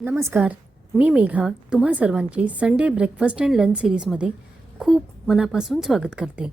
नमस्कार मी मेघा तुम्हा सर्वांचे संडे ब्रेकफास्ट अँड लंच सिरीजमध्ये खूप मनापासून स्वागत करते.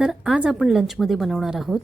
तर आज आपण लंचमध्ये बनवणार आहोत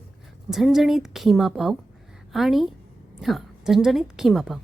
झणझणीत खिमा पाव आणि हां झणझणीत खिमा पाव.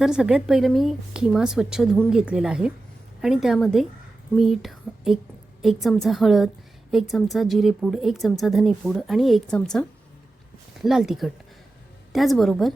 तर सगळ्यात पहिलं मी खिमा स्वच्छ धुवून घेतलेला आहे आणि त्यामध्ये मीठ एक एक चमचा हळद एक चमचा जिरेपूड एक चमचा धनेपूड आणि एक चमचा लाल तिखट. त्याचबरोबर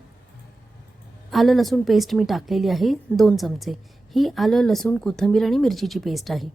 आलं लसूण पेस्ट मी टाकलेली आहे दोन चमचे. ही आलं लसूण कोथिंबीर आणि मिरचीची पेस्ट आहे.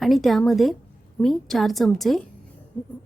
आणि त्यामध्ये मी चार चमचे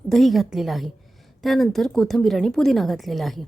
दही घातलेलं आहे. त्यानंतर कोथिंबीर आणि पुदिना घातलेला आहे.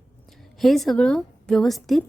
हे सगळं व्यवस्थित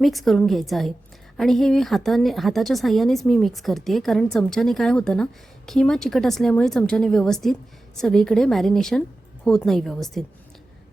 मिक्स करून घ्यायचं आहे. आणि हे मी हाताने हाताच्या साह्यानेच मी मिक्स करते कारण चमच्याने काय होतं ना खिमा चिकट असल्यामुळे चमच्याने व्यवस्थित सगळीकडे मॅरिनेशन होत नाही व्यवस्थित.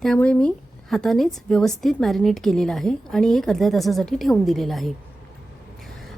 त्यामुळे मी हातानेच व्यवस्थित मॅरिनेट केलेलं आहे आणि एक अर्ध्या तासासाठी ठेवून दिलेलं आहे.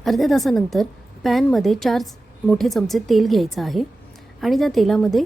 अर्ध्या तासानंतर पॅनमध्ये चार मोठे चमचे तेल घ्यायचं आहे आणि त्या तेलामध्ये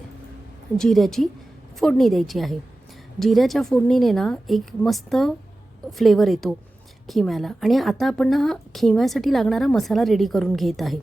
जिऱ्याची फोडणी द्यायची आहे. जिऱ्याच्या फोडणीने ना एक मस्त फ्लेवर येतो खिम्याला आणि आता आपण ना हा खिम्यासाठी लागणारा मसाला रेडी करून घेत आहे.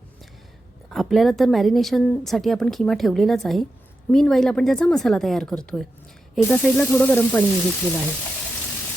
आपल्याला तर मॅरिनेशनसाठी आपण खिमा ठेवलेलाच आहे. मीन वाईल आपण त्याचा मसाला तयार करतो आहे एका साईडला थोडं गरम पाणी मी घेतलेलं आहे.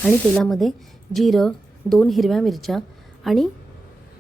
आणि तेलामध्ये जिरं दोन हिरव्या मिरच्या आणि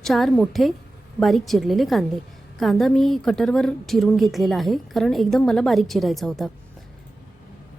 चार मोठे बारीक चिरलेले कांदे. कांदा मी कटरवर चिरून घेतलेला आहे कारण एकदम मला बारीक चिरायचा होता.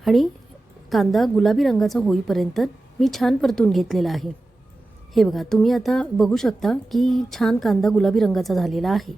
आणि कांदा गुलाबी रंगाचा होईपर्यंत मी छान परतून घेतलेला आहे. हे बघा तुम्ही आता बघू शकता की छान कांदा गुलाबी रंगाचा झालेला आहे.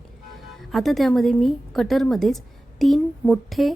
आता त्यामध्ये मी कटरमध्येच तीन मोठे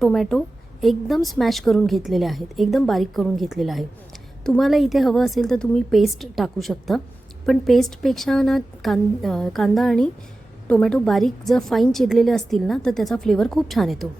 टोमॅटो एकदम स्मॅश करून घेतलेले आहेत एकदम बारीक करून घेतलेलं आहे. तुम्हाला इथे हवं असेल तर तुम्ही पेस्ट टाकू शकता. पण पेस्टपेक्षा ना कां कांदा आणि टोमॅटो बारीक जर फाईन चिरलेले असतील ना तर त्याचा फ्लेवर खूप छान येतो.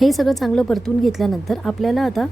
हे सगळं चांगलं परतून घेतल्यानंतर आपल्याला आता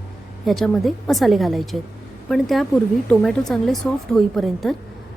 ह्याच्यामध्ये मसाले घालायचे आहेत. पण त्यापूर्वी टोमॅटो चांगले सॉफ्ट होईपर्यंत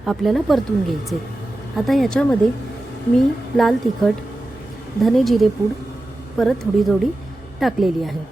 आपल्याला परतून घ्यायचे आता ह्याच्यामध्ये मी लाल तिखट धने जिरेपूड परत थोडी थोडी टाकलेली आहे.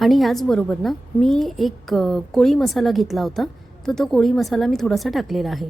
आणि याचबरोबर ना मी एक कोळी मसाला घेतला होता. तर तो कोळी मसाला मी थोडासा टाकलेला आहे.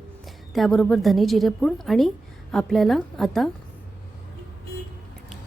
त्याबरोबर धने जिरेपूड आणि आपल्याला आता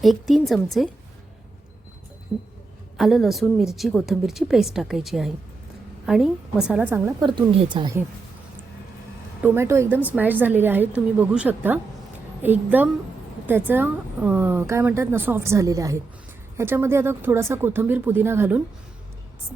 एक तीन चमचे आलं लसूण मिरची कोथिंबीरची पेस्ट टाकायची आहे. आणि मसाला चांगला परतून घ्यायचा आहे. टोमॅटो एकदम स्मॅश झालेले आहेत तुम्ही बघू शकता. एकदम त्याचं काय म्हणतात ना सॉफ्ट झालेले आहेत. ह्याच्यामध्ये आता थोडासा कोथिंबीर पुदिना घालून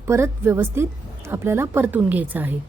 परत व्यवस्थित आपल्याला परतून घ्यायचं आहे.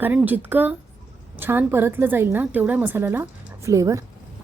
कारण जितकं छान परतलं जाईल ना तेवढ्या मसाल्याला फ्लेवर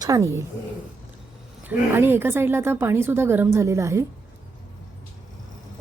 छान येईल. आणि एका साईडला आता पाणीसुद्धा गरम झालेलं आहे.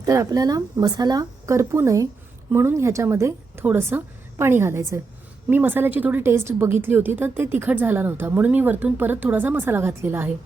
तर आपल्याला मसाला करपू नये म्हणून ह्याच्यामध्ये थोडंसं पाणी घालायचं आहे मी मसाल्याची थोडी टेस्ट बघितली होती तर ते तिखट झाला नव्हता. म्हणून मी वरतून परत थोडासा मसाला घातलेला आहे.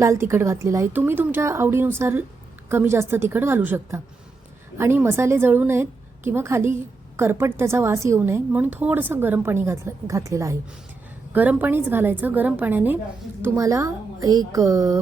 लाल तिखट घातलेला आहे. तुम्ही तुमच्या आवडीनुसार कमी जास्त तिखट घालू शकता. आणि मसाले जळू नयेत किंवा खाली करपट त्याचा वास येऊ नये म्हणून थोडंसं गरम पाणी घातलं घातलेलं आहे. गरम पाणीच घालायचं. गरम पाण्याने तुम्हाला एक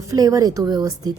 फ्लेवर येतो व्यवस्थित.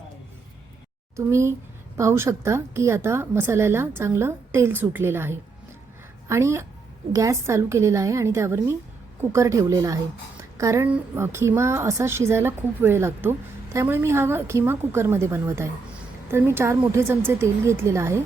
तुम्ही पाहू शकता की आता मसाल्याला चांगलं तेल सुटलेलं आहे. आणि गॅस चालू केलेला आहे आणि त्यावर मी कुकर ठेवलेला आहे. कारण खिमा असा शिजायला खूप वेळ लागतो. त्यामुळे मी हा खिमा कुकरमध्ये बनवत आहे. तर मी चार मोठे चमचे तेल घेतलेलं आहे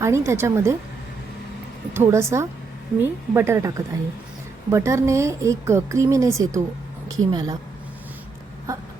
आणि त्याच्यामध्ये थोडंसं मी बटर टाकत आहे. बटरने एक क्रीमीनेस येतो खिम्याला.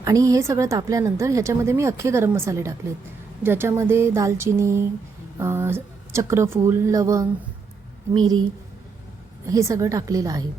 आणि हे सगळं तापल्यानंतर ह्याच्यामध्ये मी अख्खे गरम मसाले टाकलेत. ज्याच्यामध्ये दालचिनी चक्रफूल लवंग मिरी हे सगळं टाकलेलं आहे.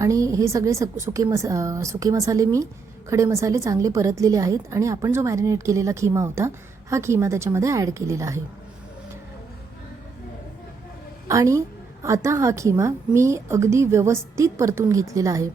आणि हे सगळे सक सुके मस सुके मसाले मी खडे मसाले चांगले परतलेले आहेत आणि आपण जो मॅरिनेट केलेला खिमा होता हा खिमा त्याच्यामध्ये ॲड केलेला आहे. आणि आता हा खिमा मी अगदी व्यवस्थित परतून घेतलेला आहे.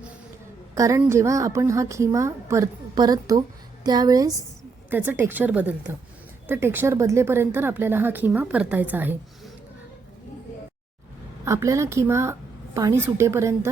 कारण जेव्हा आपण हा खिमा पर परततो त्यावेळेस त्याचं टेक्स्चर बदलतं. तर टेक्स्चर बदलेपर्यंत आपल्याला हा खिमा परतायचा आहे. आपल्याला खिमा पाणी सुटेपर्यंत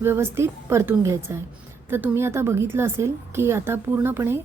व्यवस्थित परतून घ्यायचं आहे. तर तुम्ही आता बघितलं असेल की आता पूर्णपणे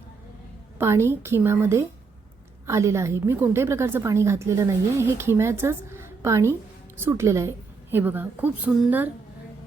पाणी खिम्यामध्ये आलेलं आहे. मी कोणत्याही प्रकारचं पाणी घातलेलं नाही आहे हे खिम्याचंच पाणी सुटलेलं आहे. हे बघा खूप सुंदर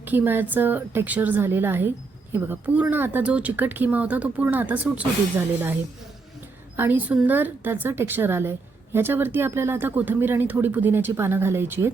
खिम्याचं टेक्स्चर झालेलं आहे. हे बघा पूर्ण आता जो चिकट खिमा होता तो पूर्ण आता सुटसुटीत झालेला आहे. आणि सुंदर त्याचं टेक्स्चर आलं आहे ह्याच्यावरती आपल्याला आता कोथिंबीर आणि थोडी पुदिन्याची पानं घालायची आहेत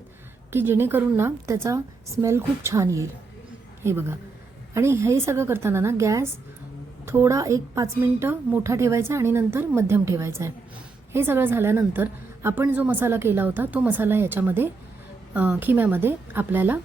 की जेणेकरून ना त्याचा स्मेल खूप छान येईल. हे बघा आणि हे सगळं करताना ना गॅस थोडा एक पाच मिनटं मोठा ठेवायचा आहे आणि नंतर मध्यम ठेवायचा आहे. हे सगळं झाल्यानंतर आपण जो मसाला केला होता तो मसाला ह्याच्यामध्ये खिम्यामध्ये आपल्याला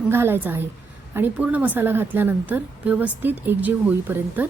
घालायचा आहे. आणि पूर्ण मसाला घातल्यानंतर व्यवस्थित एकजीव होईपर्यंत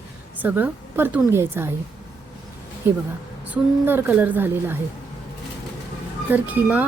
सगळं परतून घ्यायचं आहे. हे बघा सुंदर कलर झालेला आहे. तर खिमा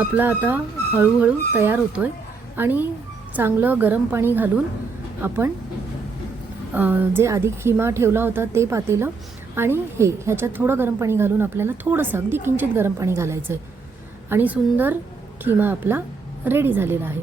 आपला आता हळूहळू तयार होतो आहे आणि चांगलं गरम पाणी घालून आपण जे आधी खिमा ठेवला होता ते पातेलं आणि हे ह्याच्यात थोडं गरम पाणी घालून आपल्याला थोडंसं अगदी किंचित गरम पाणी घालायचं आहे आणि सुंदर खिमा आपला रेडी झालेला आहे.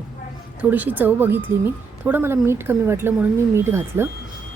थोडीशी चव बघितली मी. थोडं मला मीठ कमी वाटलं म्हणून मी मीठ घातलं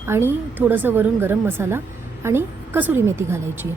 आणि थोडंसं वरून गरम मसाला आणि कसुरी मेथी घालायची.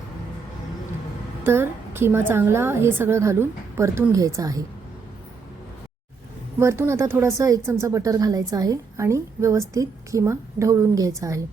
तर खिमा चांगला हे सगळं घालून परतून घ्यायचं आहे. वरतून आता थोडासा एक चमचा बटर घालायचा आहे आणि व्यवस्थित खिमा ढवळून घ्यायचा आहे.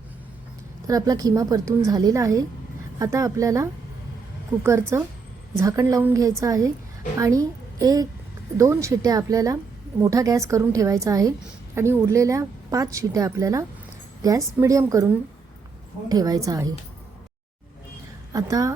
तर आपला खिमा परतून झालेला आहे. आता आपल्याला कुकरचं झाकण लावून घ्यायचं आहे आणि एक दोन शिट्या आपल्याला मोठा गॅस करून ठेवायचा आहे आणि उरलेल्या पाच शिट्या आपल्याला गॅस मिडियम करून ठेवायचा आहे. आता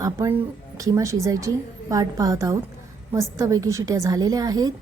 आपण खिमा शिजायची वाट पाहत आहोत. मस्तपैकी शिट्या झालेल्या आहेत.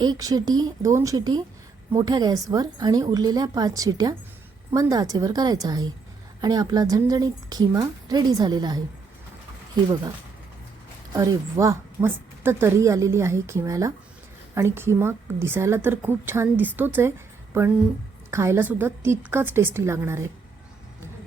एक शिटी दोन शिटी मोठ्या गॅसवर आणि उरलेल्या पाच शिट्या मंद आचेवर करायचा आहे. आणि आपला झणझणीत खिमा रेडी झालेला आहे. हे बघा. अरे वा मस्त तरी आलेली आहे खिम्याला. आणि खिमा दिसायला तर खूप छान दिसतोच आहे पण खायलासुद्धा तितकाच टेस्टी लागणार आहे.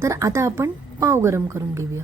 तर आता आपण पाव गरम करून घेऊया.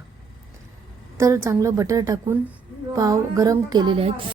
तर चांगलं बटर टाकून पाव गरम केलेले आहेत.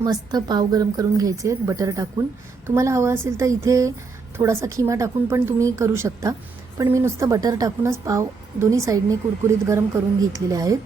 मस्त पाव गरम करून घ्यायचे आहेत बटर टाकून. तुम्हाला हवं असेल तर इथे थोडासा खिमा टाकून पण तुम्ही करू शकता. पण मी नुसतं बटर टाकूनच पाव दोन्ही साईडने कुरकुरीत गरम करून घेतलेले आहेत.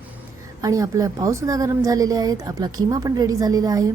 आणि आपला पावसुद्धा गरम झालेले आहेत. आपला खिमा पण रेडी झालेला आहे.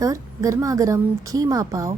तर गरमागरम खिमा पाव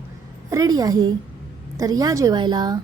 रेडी आहे. तर या जेवायला.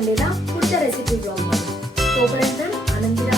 संडेला पुढच्या रेसिपी ब्लॉगमध्ये तोपर्यंत आनंदी